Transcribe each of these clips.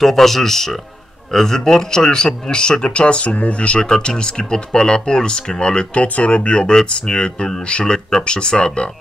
Towarzysze, Wyborcza już od dłuższego czasu mówi, że Kaczyński podpala Polskę, ale to co robi obecnie to już lekka przesada.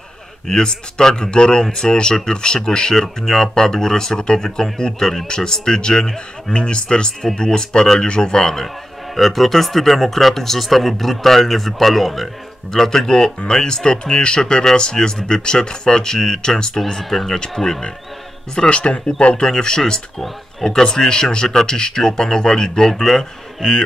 Jest tak gorąco, że 1 sierpnia padł resortowy komputer i przez tydzień ministerstwo było sparaliżowane. E, protesty demokratów zostały brutalnie wypalone. Dlatego najistotniejsze teraz jest, by przetrwać i często uzupełniać płyny. Zresztą upał to nie wszystko. Okazuje się, że kaczyści opanowali gogle i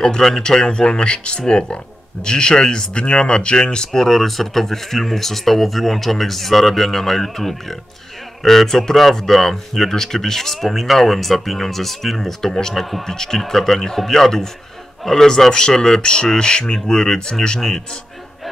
ograniczają wolność słowa. Dzisiaj z dnia na dzień sporo resortowych filmów zostało wyłączonych z zarabiania na YouTubie. E, co prawda, jak już kiedyś wspominałem, za pieniądze z filmów to można kupić kilka danich obiadów, ale zawsze lepszy śmigły ryc niż nic.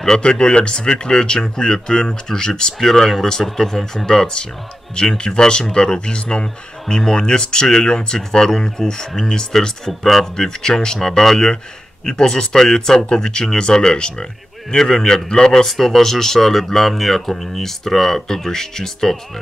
Dlatego jak zwykle dziękuję tym, którzy wspierają resortową fundację. Dzięki waszym darowiznom, mimo niesprzyjających warunków, Ministerstwo Prawdy wciąż nadaje i pozostaje całkowicie niezależne. Nie wiem jak dla was towarzysze, ale dla mnie jako ministra to dość istotne.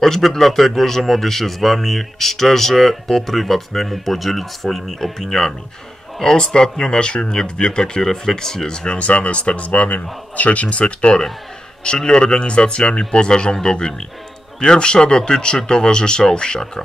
Choćby dlatego, że mogę się z wami szczerze po prywatnemu podzielić swoimi opiniami. A ostatnio naszły mnie dwie takie refleksje związane z tak zwanym trzecim sektorem, czyli organizacjami pozarządowymi. Pierwsza dotyczy towarzysza Owsiaka.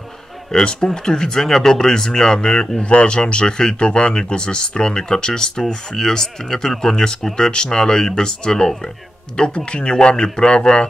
Z punktu widzenia dobrej zmiany uważam, że hejtowanie go ze strony kaczystów jest nie tylko nieskuteczne, ale i bezcelowe. Dopóki nie łamie prawa,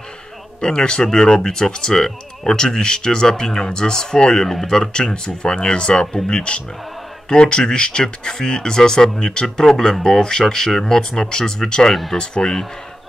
to niech sobie robi co chce. Oczywiście za pieniądze swoje lub darczyńców, a nie za publiczne. Tu oczywiście tkwi zasadniczy problem, bo Owsiak się mocno przyzwyczaił do swojej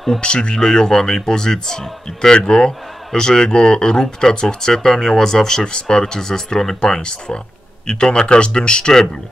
uprzywilejowanej pozycji i tego, że jego rupta co chceta miała zawsze wsparcie ze strony państwa. I to na każdym szczeblu.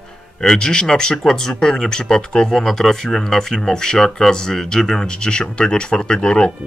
E, dziś na przykład zupełnie przypadkowo natrafiłem na film Owsiaka z 94 roku,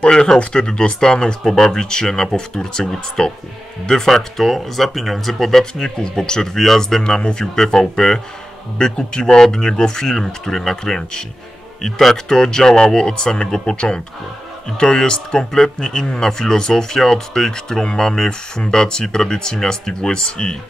Pojechał wtedy do Stanów pobawić się na powtórce Woodstocku. De facto za pieniądze podatników, bo przed wyjazdem namówił TVP, by kupiła od niego film, który nakręci. I tak to działało od samego początku. I to jest kompletnie inna filozofia od tej, którą mamy w Fundacji Tradycji Miast i WSI.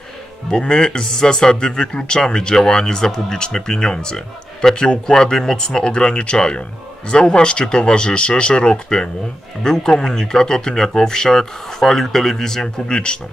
Bo my z zasady wykluczamy działanie za publiczne pieniądze. Takie układy mocno ograniczają. Zauważcie towarzysze, że rok temu był komunikat o tym, jak Owsiak chwalił telewizję publiczną.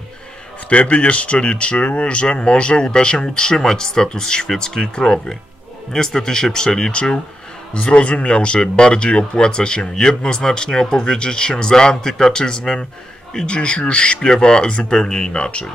Wtedy jeszcze liczył, że może uda się utrzymać status świeckiej krowy. Niestety się przeliczył, zrozumiał, że bardziej opłaca się jednoznacznie opowiedzieć się za antykaczyzmem i dziś już śpiewa zupełnie inaczej.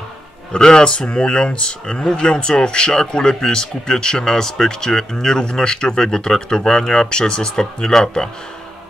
Reasumując, mówiąc o wsiaku lepiej skupiać się na aspekcie nierównościowego traktowania przez ostatnie lata,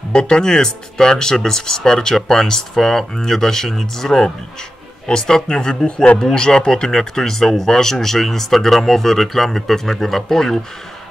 bo to nie jest tak, że bez wsparcia państwa nie da się nic zrobić. Ostatnio wybuchła burza po tym jak ktoś zauważył, że instagramowe reklamy pewnego napoju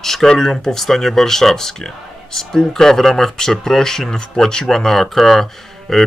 szkalują powstanie warszawskie. Spółka w ramach przeprosin wpłaciła na AK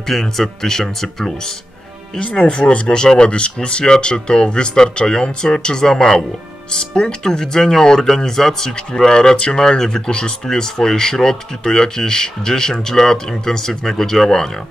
500 tysięcy plus. I znów rozgorzała dyskusja, czy to wystarczająco, czy za mało. Z punktu widzenia organizacji, która racjonalnie wykorzystuje swoje środki, to jakieś 10 lat intensywnego działania.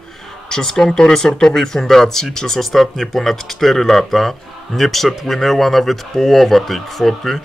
Przez konto resortowej fundacji przez ostatnie ponad 4 lata nie przepłynęła nawet połowa tej kwoty,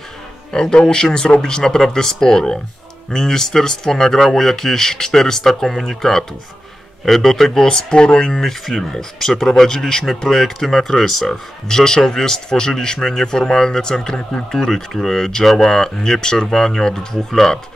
a udało się zrobić naprawdę sporo. Ministerstwo nagrało jakieś 400 komunikatów. E, do tego sporo innych filmów. Przeprowadziliśmy projekty na Kresach. W Rzeszowie stworzyliśmy nieformalne Centrum Kultury, które działa nieprzerwanie od dwóch lat.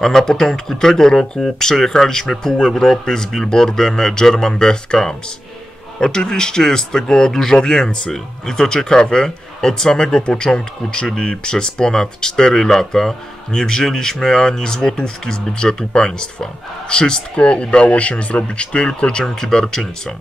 A na początku tego roku przejechaliśmy pół Europy z billboardem German Death Camps. Oczywiście jest tego dużo więcej. I to ciekawe, od samego początku, czyli przez ponad 4 lata, nie wzięliśmy ani złotówki z budżetu państwa. Wszystko udało się zrobić tylko dzięki darczyńcom.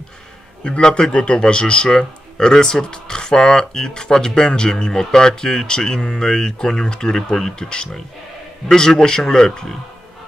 I dlatego, towarzysze, resort trwa i trwać będzie mimo takiej czy innej koniunktury politycznej. By żyło się lepiej.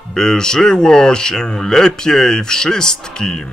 By żyło się lepiej wszystkim.